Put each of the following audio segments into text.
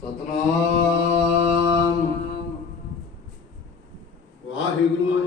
ਸਤਨਾਮ। ਵਾਹਿਗੁਰੂ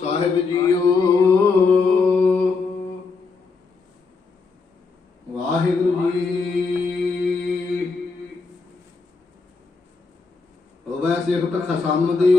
ਸਾਹਿਬ ਜੀਓ। ਵਾਹਿਗੁਰੂ ਜੀ ਹੋਵੇ ਸਿਫਤ ਖਸਮ ਦੀ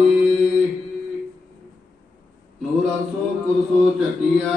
ਨੂਰ ਅਰਸੋ ਕੁਰਸੋ ਝਟਿਆ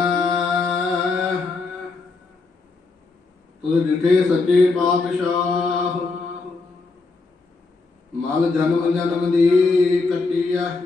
ਤੁਧ ਡਿਠੇ ਸੱਚੇ ਪਾਤਸ਼ਾਹ। ਮਨ ਜਨਮ ਜਨਮ ਦੀ ਕੱਟਿਆ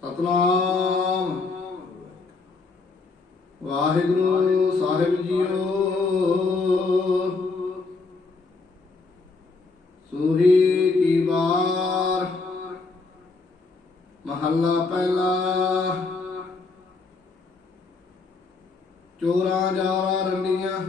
ਸਤਨਾਮ। ਵਾਹਿਗੁਰੂ ਸਾਹਿਬ ਜੀਓ। ਸੂਹੀ ਕੀ ਵਾਰ। ਮਹੱਲਾ ਪਹਿਲਾ। ਚੋਰਾਂ ਜਾਰਾਂ ਰੰਡੀਆਂ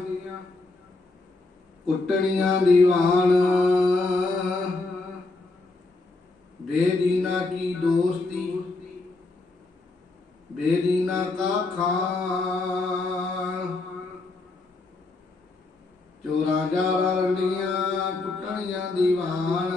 ਕੁੱਟਣੀਆਂ ਦੀਵਾਨ ਬੇਦੀਨਾ ਕੀ ਦੋਸਤੀ ਬੇਦੀਨਾ ਕਾ ਖਾਨ। ਚੋਰਾਂ ਜਾਰਾਂ ਰੰਡੀਆਂ ਕੁੱਟਣੀਆਂ ਦੀਵਾਨ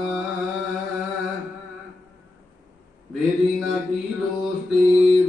ਬੇਦੀਨਾ ਕੀ ਦੋਸਤੀ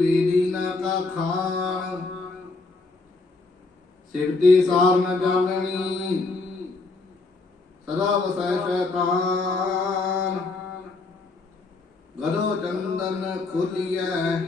ਸਿਰ ਦੀ ਸਾਰ ਨ ਜਾਣਨੀ। ਸਦਾ ਵਸੈ ਸ਼ੈਤਾਨ। ਗਦੋ ਚੰਦਨ ਖੋਲੀਐ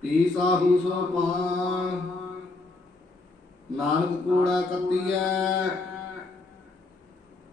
ਪੀ ਸਾਹੂ ਸੋ ਨਾਨਕ ਕੂੜਾ ਕੱਤੀਐ,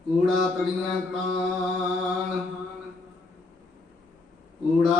ਕੂੜਾ ਤਣੀਆਂ ਤਾਣ। ਕੂੜਾ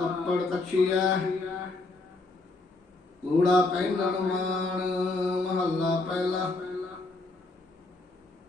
ਕੱਪੜ ਕਛੀਐ ਕੂੜਾ ਪਹਿਨਣ ਮਾਣ, ਮਹੱਲਾ ਪਹਿਲਾ।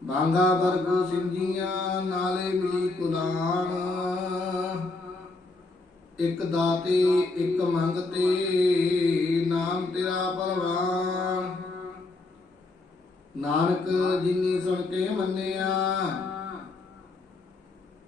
ਬਾਂਗਾ ਵਰਗੋ ਸਿੰਜੀਆਂ ਨਾਲੇ ਮਿਲੀ ਕੁਦਾਨ ਇੱਕ ਦਾਤੇ, ਇੱਕ ਮੰਗਤੇ, ਨਾਮ ਤੇਰਾ ਭਗਵਾਨ ਨਾਨਕ ਜਿਨੀ ਸੁਣ ਕੇ ਮੰਨਿਆ,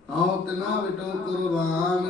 ਹਉ ਤਨਾ ਵਿਟੋ ਕੁਰਬਾਨ।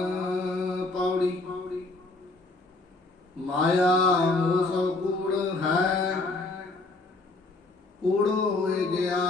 ਪੌੜੀ ਮਾਇਆ ਮੋਹ ਸਭ ਕੂੜ ਹੈ। ਕੂੜ ਗਿਆ।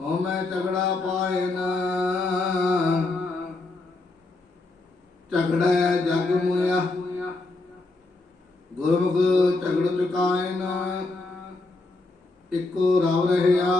ਹਉ ਮੈਂ ਝਗੜਾ ਪਾਏ ਨਾ। ਝਗੜਾ ਜਗ ਮੁਆ ਗੁਰਮੁਖ ਝਗੜ ਚੁਕਾਏ ਨਾ। ਇੱਕੋ ਰਵ ਰਹਿਆ।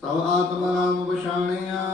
ਸਭ ਆਤਮਾ ਨਾਮ ਪਛਾਣਿਆ।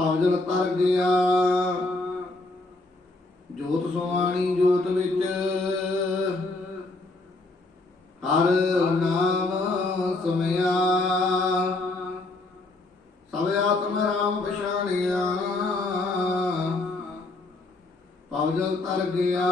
ਭਵਜਨ ਤਰ ਗਿਆ। ਜੋਤ ਸੁਆਣੀ ਜੋਤ ਵਿੱਚ ਹਰ ਨਾਮ ਸਮਿਆ ਸਭ ਆਤਮ ਰਾਮ ਪਛਾਣਿਆ। ਭਵਜਨ ਤਰ ਗਿਆ।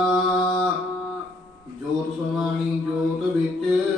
ਜੋਤ ਸੁਆਣੀ ਜੋਤ ਵਿੱਚ